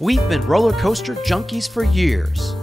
We've been roller coaster junkies for years.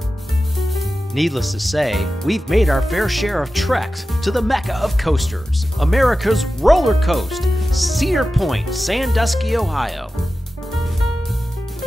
Needless to say, we've made our fair share of treks to the mecca of coasters, America's roller coast, Cedar Point, Sandusky, Ohio.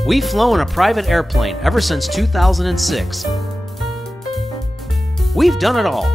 We've flown a private airplane ever since 2006. We've done it all,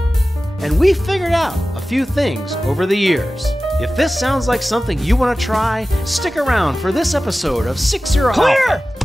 and we've figured out a few things over the years. If this sounds like something you want to try, stick around for this episode of Six Zero Clear! Alpha.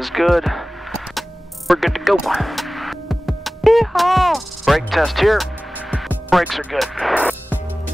Is good. We're good to go. Yeehaw! Brake test here. Brakes are good.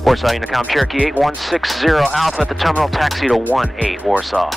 Warsaw Unicom Cherokee 8160 Alpha at the terminal. Taxi to 18 Warsaw.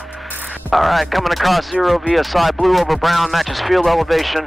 All right, coming across zero VSI. Blue over brown matches field elevation.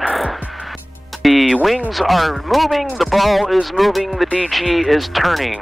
The wings are moving. The ball is moving. The DG is turning.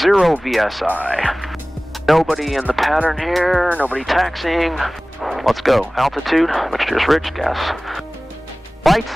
Zero VSI. Nobody in the pattern here, nobody taxiing. Let's go. Altitude, mixture is rich, gas. Lights.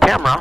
Camera.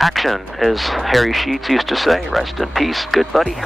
Action, as Harry Sheets used to say. Rest in peace, good buddy.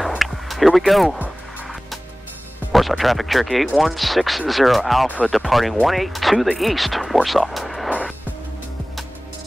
Here we go. Warsaw traffic, Cherokee 8160 Alpha, departing 18 to the east, Warsaw.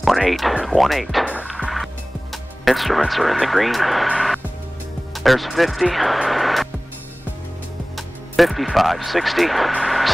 18, 18. Instruments are in the green. There's 50. 55, 60,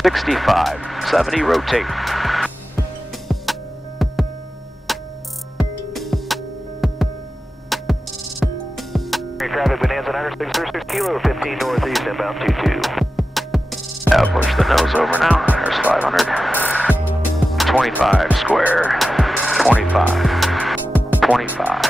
65, 70, rotate. Traffic Bonanza 9636 Kilo 15 Northeast inbound 22. Uh, push the nose over now. There's 500. 25, square. 25. 25.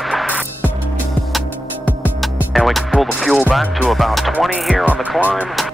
And we can pull the fuel back to about 20 here on the climb.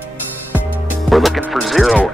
We're looking for 088.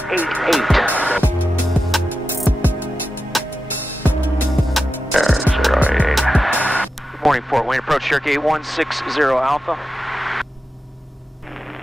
There, 088. Good morning, Fort Wayne. Approach Cherokee 8160 Alpha.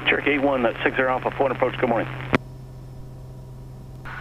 Cherokee 8160 Alpha, Fort Wayne approach, good morning.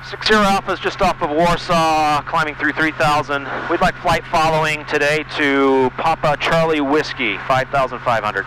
60 Alpha is just off of Warsaw, climbing through 3000. We'd like flight following today to Papa Charlie Whiskey, 5500.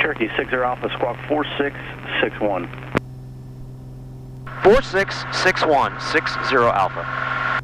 Cherokee 60 Alpha, squawk 4661. 4661, 60 Alpha.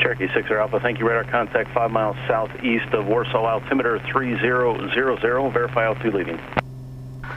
Cherokee 60 Alpha, thank you. Radar contact 5 miles southeast of Warsaw, altimeter 3000. Verify altitude leaving.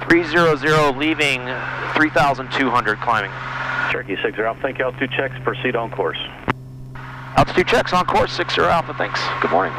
300 leaving 3200 climbing. Cherokee 60 Alpha, thank you. Altitude checks, proceed on course. Altitude checks on course, 60 Alpha, thanks. Good morning.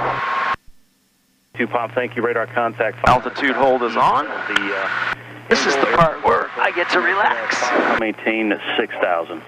2 Pop, thank you. Radar contact Altitude hold is on. The, uh, This is the part where I get to relax. maintain 6000.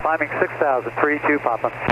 Climbing 6,000, 3-2, Papa.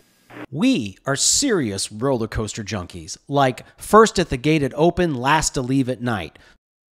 We are serious roller coaster junkies, like first at the gate at open, last to leave at night.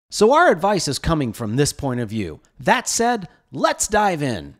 So our advice is coming from this point of view. That said, let's dive in.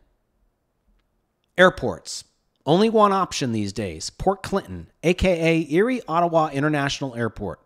Airports. Only one option these days Port Clinton, aka Erie Ottawa International Airport.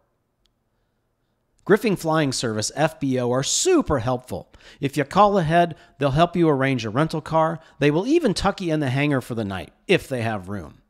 Griffing Flying Service, FBO, are super helpful. If you call ahead, they'll help you arrange a rental car. They will even tuck you in the hangar for the night, if they have room.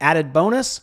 Added bonus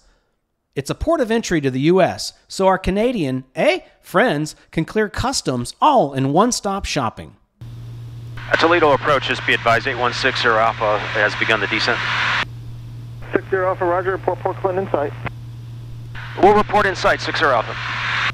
it's a port of entry to the US, so our Canadian, eh, friends can clear customs all in one stop shopping. A Toledo approach, just be advised, eight one six. 8160 Alpha has begun the descent. 60 Alpha, Roger. Report Port Clinton in sight. We'll report in sight, 60 Alpha.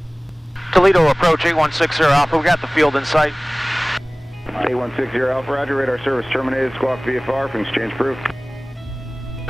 Toledo approach, 8160 Alpha. We got the field in sight. 8160 Alpha, Roger. Radar service terminated. Squawk VFR from exchange proof.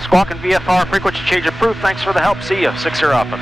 Squawk and VFR, frequency change approved. Thanks for the help. See ya, 60 Alpha.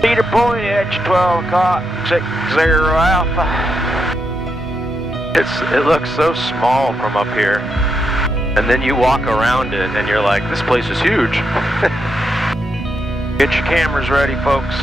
Cedar Point, edge 12 o'clock, 60 Alpha. It's, it looks so small from up here. And then you walk around it and you're like, this place is huge. Get your cameras ready, folks.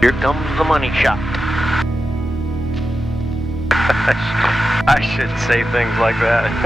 Here comes the money shot. I should say things like that.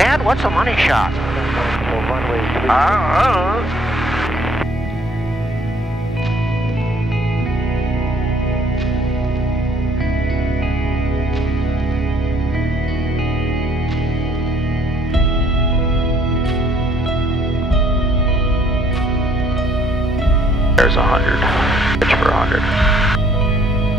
Dad, what's a money shot? I don't know.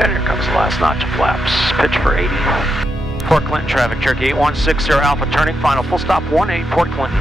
And here comes the last notch of flaps. Pitch for 80. Port Clinton traffic, Cherokee 8160 Alpha turning final. Full stop 18 Port Clinton.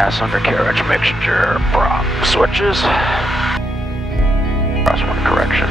Ass undercarriage mixture. Prop switches. Crosswind correction.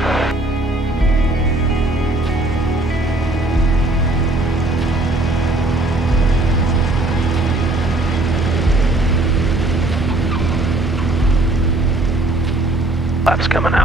Flaps coming out.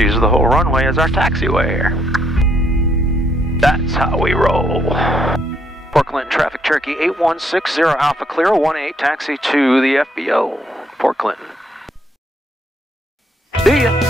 We'll use the whole runway as our taxiway here. That's how we roll. Port Clinton traffic, Cherokee 8160 Alpha Clear 18 taxi to the FBO. Port Clinton. See ya.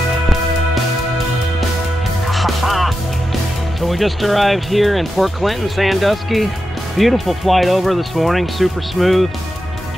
So we just arrived here in Port Clinton, Sandusky. Beautiful flight over this morning, super smooth.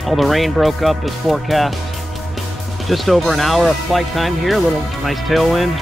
All the rain broke up as forecast. Just over an hour of flight time here, a little nice tailwind.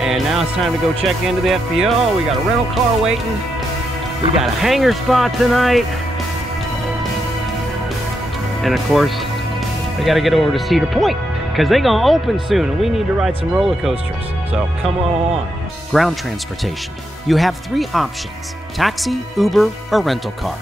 And now it's time to go check into the FBO. We got a rental car waiting. We got a hangar spot tonight. And of course, we got to get over to Cedar Point because they're going to open soon and we need to ride some roller coasters. So come on along. Ground transportation. You have three options taxi, Uber, or rental car.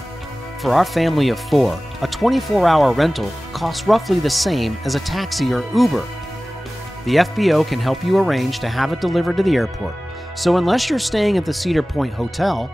For our family of four, a 24 hour rental costs roughly the same as a taxi or Uber. The FBO can help you arrange to have it delivered to the airport. So, unless you're staying at the Cedar Point Hotel,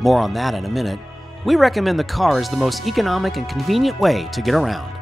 more on that in a minute, we recommend the car as the most economic and convenient way to get around.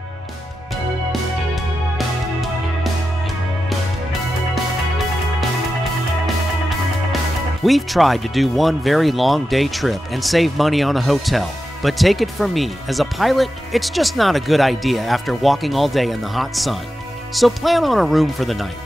We've tried to do one very long day trip and save money on a hotel, but take it from me, as a pilot, it's just not a good idea after walking all day in the hot sun. So plan on a room for the night.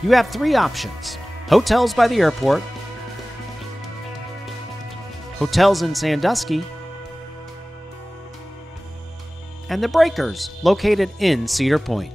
You have three options hotels by the airport, hotels in Sandusky, and the Breakers, located in Cedar Point.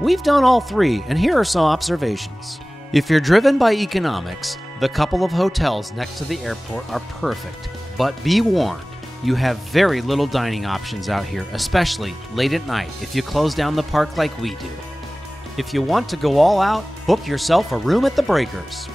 We've done all three, and here are some observations. If you're driven by economics, the couple of hotels next to the airport are perfect. But be warned, you have very little dining options out here, especially late at night if you close down the park like we do. If you want to go all out, book yourself a room at the Breakers.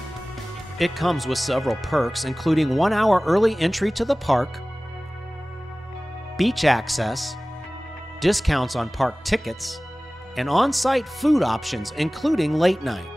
It comes with several perks, including one hour early entry to the park, beach access, discounts on park tickets, and on site food options, including late night.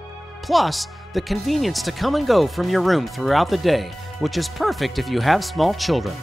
Plus, the convenience to come and go from your room throughout the day, which is perfect if you have small children,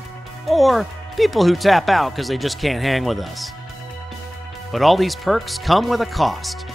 or people who tap out because they just can't hang with us. But all these perks come with a cost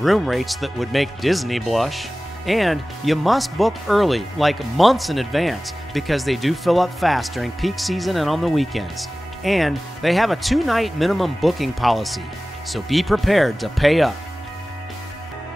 room rates that would make Disney blush. And you must book early, like months in advance, because they do fill up fast during peak season and on the weekends. And they have a two night minimum booking policy, so be prepared to pay up.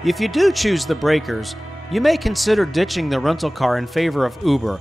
If you do choose the breakers, you may consider ditching the rental car in favor of Uber.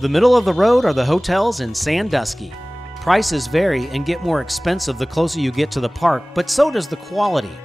The middle of the road are the hotels in Sandusky. Prices vary and get more expensive the closer you get to the park, but so does the quality.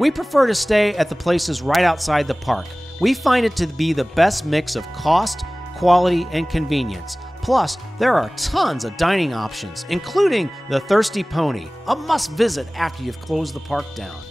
We prefer to stay at the places right outside the park. We find it to be the best mix of cost, quality, and convenience. Plus, there are tons of dining options, including the Thirsty Pony, a must visit after you've closed the park down.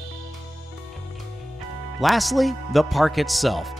Lastly, the park itself.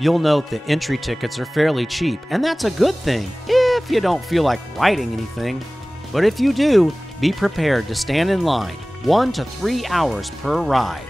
You'll note that entry tickets are fairly cheap, and that's a good thing if you don't feel like riding anything. But if you do, be prepared to stand in line one to three hours per ride.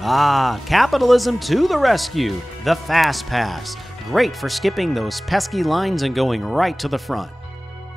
Ah, capitalism to the rescue! The Fast Pass. Great for skipping those pesky lines and going right to the front.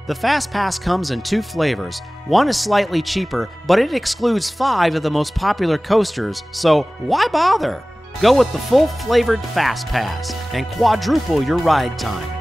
The Fast Pass comes in two flavors. One is slightly cheaper, but it excludes five of the most popular coasters, so why bother? Go with the full flavored Fast Pass and quadruple your ride time.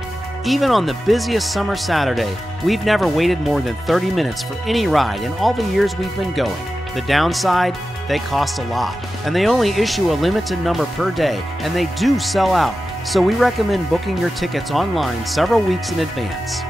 Even on the busiest summer Saturday, we've never waited more than 30 minutes for any ride in all the years we've been going. The downside, they cost a lot, and they only issue a limited number per day, and they do sell out. So we recommend booking your tickets online several weeks in advance.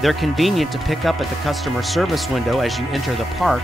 They're convenient to pick up at the customer service window as you enter the park.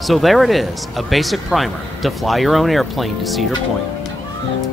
So there it is, a basic primer to fly your own airplane to Cedar Point.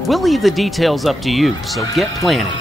We'll leave the details up to you, so get planning.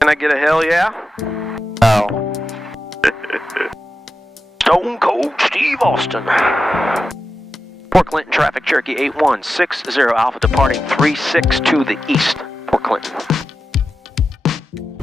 Can I get a hell yeah? Oh. Stone Cold Steve Austin. Port Clinton traffic, Cherokee 8160 Alpha departing 36 to the east, Port Clinton.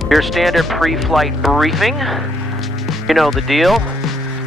Your standard pre-flight briefing. You know the deal.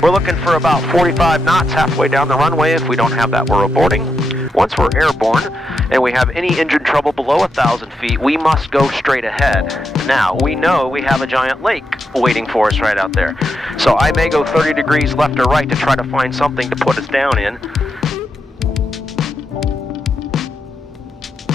We're looking for about 45 knots halfway down the runway. If we don't have that, we're aborting. Once we're airborne and we have any engine trouble below 1,000 feet, we must go straight ahead. Now, we know we have a giant lake waiting for us right out there. So I may go 30 degrees left or right to try to find something to put us down in.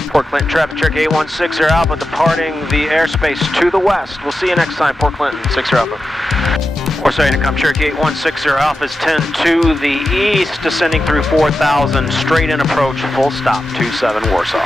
Port Clinton traffic check A160 Alpha departing the airspace to the west. We'll see you next time, Port Clinton 60 Alpha. Or sorry, Unicom Cherokee 8160 Alpha is 10 to the east, descending through 4000, straight in approach, full stop, 27 Warsaw.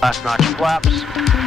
Last notch flaps.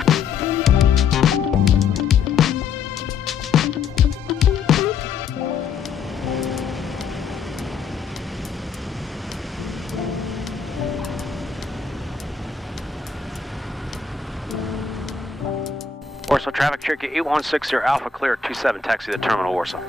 Warsaw traffic, Cherokee 8160 Alpha clear, 27 taxi the terminal Warsaw.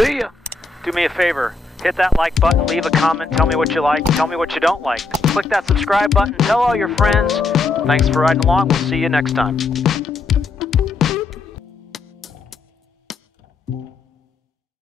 See ya! Do me a favor, hit that like button, leave a comment, tell me what you like, tell me what you don't like. Click that subscribe button, tell all your friends. Thanks for riding along, we'll see you next time.